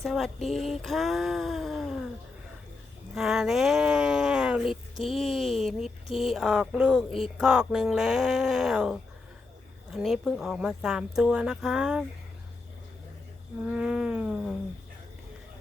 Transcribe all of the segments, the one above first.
สวัสดีค่ะมาแล้วลิตกี้ลิตกี้ออกลูกอีกคอกหนึ่งแล้ว อันนี้เพิ่งออกมาสามตัวนะคะอืม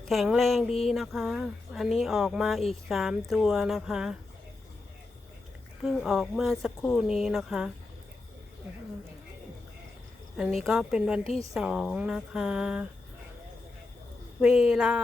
แข็งแรงดีนะคะ อันนี้ออกมาอีกสามตัวนะคะ เพิ่งออกเมื่อสักครู่นี้นะคะ อันนี้ก็เป็นวันที่สองนะคะ เวลา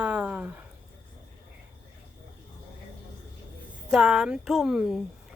สามทุ่ม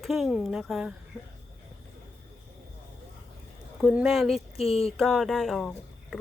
ครึ่งนะคะ คุณแม่ลิสกีก็ได้ออก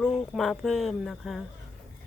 ลูกมาเพิ่มนะคะ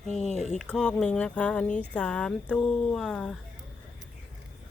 นี่อีกคอกหนึ่งนะคะ อันนี้สามตัว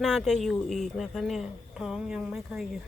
น่าจะอยู่อีกนะคะเนี่ย ท้องยังไม่ค่อยอยู่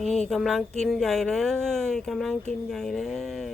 นี่กำลังกินใหญ่เลยกำลังกินใหญ่เลย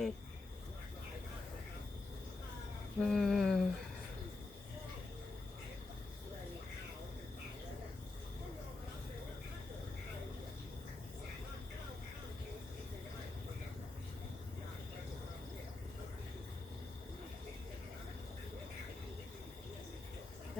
อืม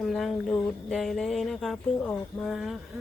กำลังดูดใหญ่เลยนะคะเพิ่งออกมานะคะ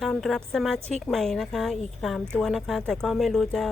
ต้อนรับสมาชิกใหม่นะคะ อีกสามตัวนะคะ แต่ก็ไม่รู้จะ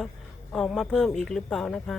ออกมาเพิ่มอีกหรือเปล่านะคะ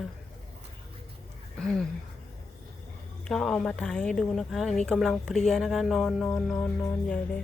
ก็เอามาถ่ายให้ดูนะคะ อันนี้กำลังเพลียนะคะ นอนนอนนอนนอนใหญ่เลย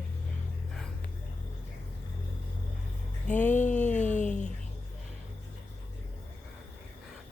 เฮ้ย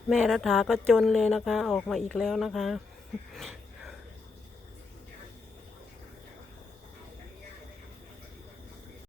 แม่รัฐาก็จนเลยนะคะ ออกมาอีกแล้วนะคะ